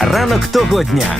Ранок того дня.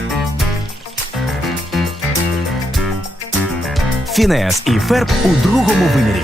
Фінеас і Ферб у другому вимірі.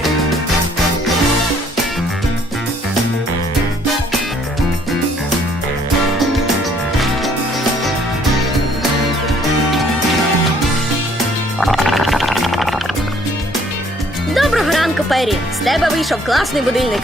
Доброго ранку, Пері. З тебе вийшов класний будильник.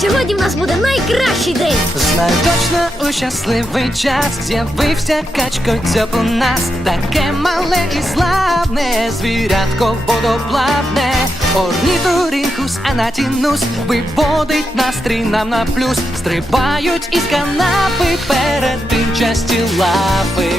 Сьогодні в нас буде найкращий день. Знаю точно у щасливий час з'явився качкоцьоп у нас таке мале і славне, звірятко водоплавне, орнітурінкус анатінус виводить настрій нам на плюс, стрибають із канапи перед тим часті лапи.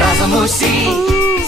Разом усі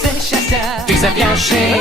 це щастя, ти зав'яжи,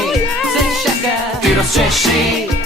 це щастя, ти розчеши.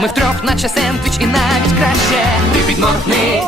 Ми втрьох, наче сендвіч, і навіть краще. Ти підморгни,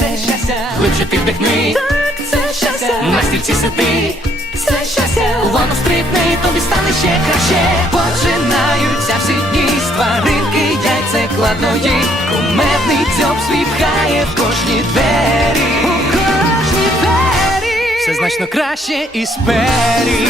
це щастя, глибше ти вдихни, так, це щастя, на стільці сиди, це щастя, у ванну стрибни, і тобі стане ще краще. Починаються всі дні з тваринки, яйцекладної, кумедний дзьоб свій пхає в кожні двері. У кожні двері. Все значно краще із пері.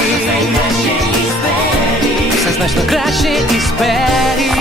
Все значно краще із пері.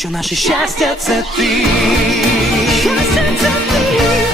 Що наше щастя це ти. Щастя це ти.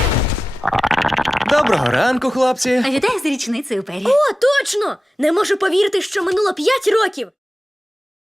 Доброго ранку, хлопці. А Вітаю з річницею Пері. О, точно! Не можу повірити, що минуло п'ять років.